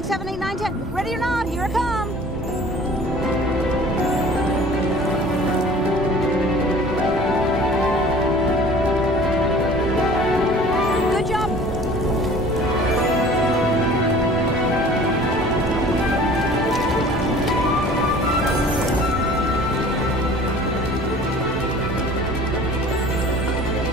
six, seven, eight, nine, ten. Ready or not, here I come.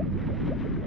何?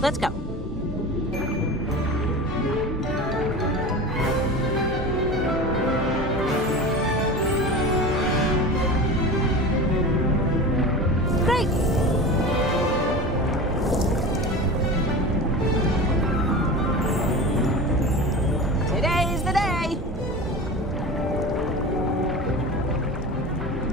Let's go.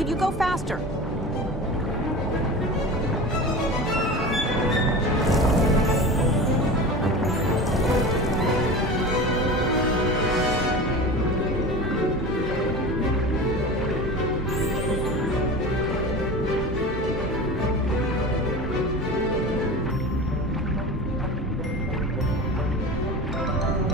Could you go faster?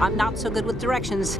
I'm not so good with directions.